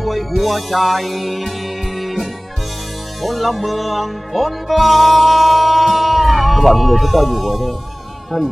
ด้วยหัวใจคนละเมืองคนกลาพระบาทสมเด็จพระเจ้าอยู่หัวเนี่ยท่าน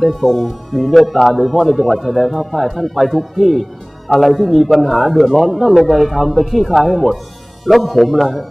ได้ทรงมีเมตตาโดยเฉพาะในจังหวัดชายแดนภาคใต้ท่านไปทุกที่อะไรที่มีปัญหาเดือดร้อนท่านลงไปทำไปขี้คายให้หมด แล้วผมนะฮะ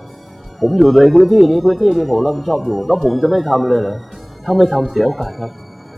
ผมอยู่ในพื้นที่นี้พื้นที่ที่ผมรับผิดชอบอยู่ แล้วผมจะไม่ทำเลยเหรอถ้าไม่ทำเสียโอกาสครับ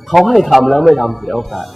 เขาให้ทำแล้วไม่ทำเสียโอกาส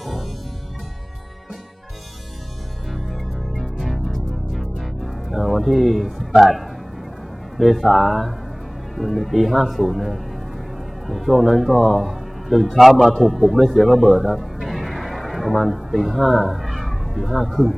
วันที่ 18 เมษายนในปี 50 นะในช่วงนั้นก็ตื่นเช้ามาถูกปลุกด้วยเสียงระเบิดครับ ประมาณตีห้าตีห้าครึ่ง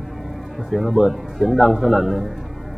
เสียงระเบิดเสียงดังสนั่นเลย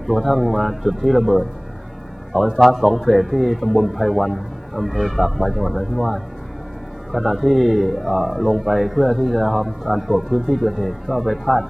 จนกระทั่งมาจุดที่ระเบิดเสาไฟฟ้าสองเฟสที่ตำบลไพวันอำเภอตากใบจังหวัดนราธิวาสขณะที่ลงไปเพื่อที่จะทำการตรวจพื้นที่เกิดเหตุก็ไปพลาด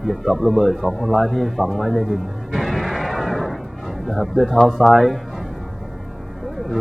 เหยียบกับระเบิดของคนร้ายที่ฝังไว้ในดิน นะครับด้วยเท้าซ้าย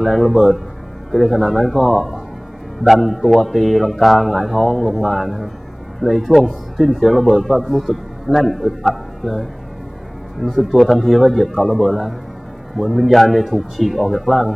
แรงระเบิดในขณะนั้นก็ดันตัวตีลังกาหงายท้องลงมานะครับ ในช่วงสิ้นเสียงระเบิดก็รู้สึกแน่นอึดอัดเลยรู้สึกตัวทันทีว่าเหยียบกับระเบิดแล้ว เหมือนวิญญาณเนี่ยถูกฉีกออกจากร่าง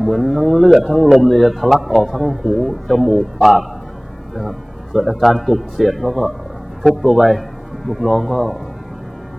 เหมือนทั้งเลือดทั้งลมเนี่ยจะทะลักออกทั้งหูจมูกปากนะครับเกิดอาการจุกเสียดแล้วก็ฟุบตัวไปลูกน้องก็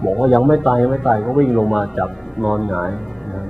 บอกว่ายังไม่ตายยังไม่ตายก็วิ่งลงมาจับนอนหงายนะครับ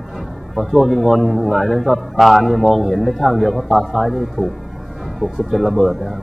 พอช่วงที่งอนหงายนั้นก็ตาเนี่ยมองเห็นได้ข้างเดียวเพราะตาซ้ายนี่ถูกถูกสุดเป็นระเบิดนะครับ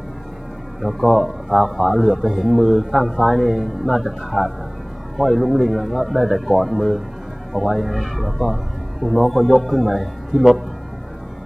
แล้วก็ตาขวาเหลือบไปเห็นมือข้างซ้ายนี่น่าจะขาดห้อยลุ้งลิงแล้วก็ได้แต่กอดมือเอาไว้นะแล้วก็ลูกน้องก็ยกขึ้นไปที่รถ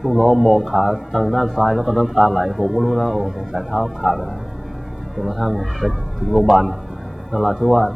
ลูกน้องมองขาทางด้านซ้ายแล้วก็น้ำตาไหลผมก็รู้แล้วโอ้สงสัยเท้าขาดแล้วจนกระทั่งไปถึงโรงพยาบาลนราธิวาส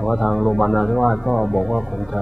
แต่ว่าทางโรงพยาบาลนาธิวาสก็บอกว่าคงจะ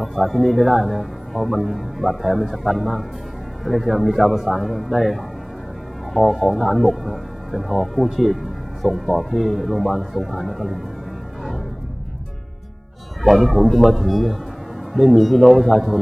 รักษาที่นี่ไม่ได้นะ เพราะมันบาดแผลมันชะกันมาก ก็เลยจะมีการประสานได้ฮอของทหารบกนะเป็นฮอกู้ชีพส่งต่อที่โรงพยาบาลสงขลานครินทร์ก่อนที่ผมจะมาถึงเนี่ยได้มีพี่น้องประชาชน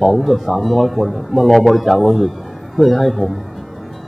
สองเกือบสามร้อยคน มารอบริจาคโลหิตเพื่อจะให้ผม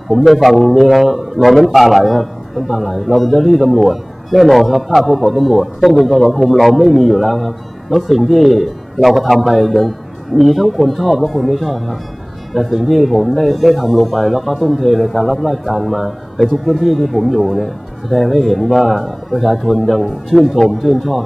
ผมได้ฟังนี่แล้วนอนน้ำตาไหลครับน้ำตาไหล เราเป็นเจ้าหน้าที่ตำรวจ แน่นอนครับภาพพจน์ของตำรวจต้องเป็นต่อสังคมเราไม่มีอยู่แล้วครับ แล้วสิ่งที่เราก็ทำไปเดี๋ยวมีทั้งคนชอบและคนไม่ชอบครับ แต่สิ่งที่ผมได้ได้ทำลงไป แล้วก็ทุ่มเทในการรับราชการมาในทุกพื้นที่ที่ผมอยู่เนี่ยแสดงให้เห็นว่าประชาชนยังชื่นชมชื่นชอบ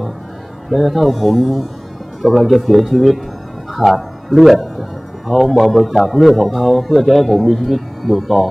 แม้กระทั่งผมกำลังจะเสียชีวิตขาดเลือดเขามาบริจาคเลือดของเขาเพื่อจะให้ผมมีชีวิตอยู่ต่อ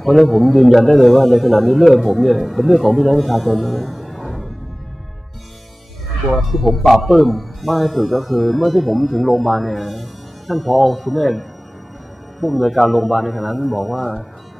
เพราะฉะนั้นผมยืนยันได้เลยว่าในขณะนี้เลือดผมเนี่ยเป็นเลือดของพี่น้องประชาชนนะ ตัวที่ผมปราบปลื้มมากที่สุดก็คือ เมื่อที่ผมถึงโรงพยาบาลเนี่ยท่านพอสุเมธผู้อำนวยการโรงพยาบาลในขณะนั้นบอกว่า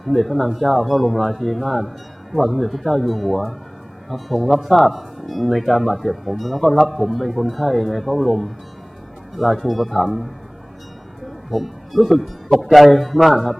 สมเด็จพระนางเจ้าพระบรมราชินีนาถพระบาทสมเด็จพระเจ้าอยู่หัวครับทรงรับทราบในการบาดเจ็บผม แล้วก็รับผมเป็นคนไข้ในพระบรมราชูปถัมภ์ผมรู้สึกตกใจมากครับ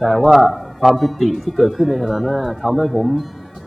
แต่ว่าความปิติที่เกิดขึ้นในขณะนั้นทำให้ผม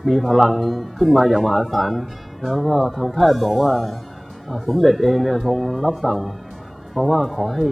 มีพลังขึ้นมาอย่างมหาศาล แล้วก็ทางแพทย์บอกว่าสมเด็จเองเนี่ยทรงรับสั่ง เพราะว่าขอให้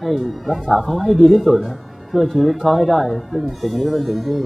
ให้รักษาเขาให้ดีที่สุดนะเพื่อชีวิตเขาให้ได้ ซึ่งสิ่งนี้เป็นสิ่งที่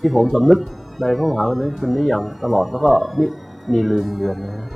ที่ผมสำนึกในพระมหากรุณาธิคุณนี้อย่างตลอดแล้วก็นี่มีลืมเลือนนะ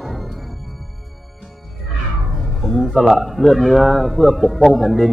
ผมสละเลือดเนื้อเพื่อปกป้องแผ่นดิน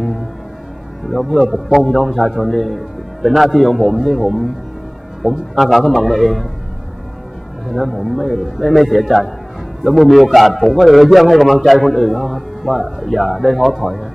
แล้วเพื่อปกป้องพี่น้องประชาชนนี่เป็นหน้าที่ของผมที่ผม ผมอาสาสมัครมาเองเพราะ ฉะนั้นผมไม่ไม่ไม่เสียใจ แล้วเมื่อมีโอกาส ผมก็เลยเยี่ยมให้กำลังใจคนอื่นเขาครับ ว่าอย่าได้ท้อถอยนะ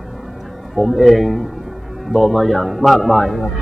ผมเองโดนมาอย่างมากมายนะครับ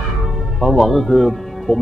ความหวังก็คือผม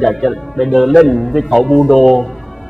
อยากจะไปเดินเล่นที่เขาบูโด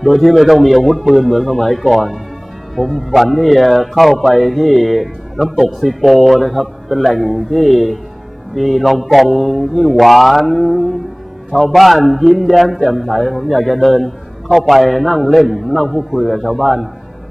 โดยที่ไม่ต้องมีอาวุธปืนเหมือนสมัยก่อน ผมฝันที่จะเข้าไปที่น้ำตกซีโปนะครับ เป็นแหล่งที่มีลองกองที่หวาน ชาวบ้านยิ้มแย้มแจ่มใสผมอยากจะเดินเข้าไปนั่งเล่นนั่งพูดคุยกับชาวบ้าน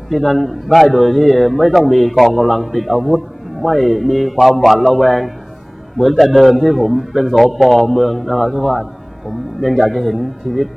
ที่นั้นได้โดยที่ไม่ต้องมีกองกำลังติดอาวุธ ไม่มีความหวาดระแวง เหมือนแต่เดิมที่ผมเป็นสปเมืองนราธิวาสผมยังอยากจะเห็นชีวิต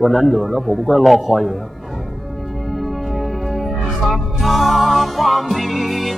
วันนั้นอยู่แล้วผมก็รอคอยอยู่ครับศรัทธาความดี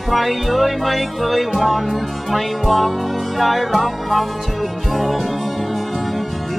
ใครเย้ยไม่เคยวัน ไม่หวังได้รับคำชื่นชม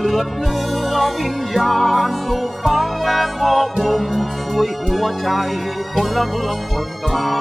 ลือดเนื้อวิญญาณสู่ฟ้าและพอกบ่มด้วยหัวใจคนละเมืองคนกลา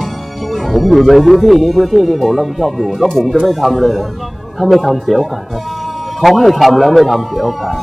งผมอยู่ในพื้นที่นี้พื้นที่ที่ผมรับผิดชอบอยู่ แล้วผมจะไม่ทำเลยเหรอถ้าไม่ทำเสียโอกาสครับเขาให้ทำแล้วไม่ทำเสียโอกาส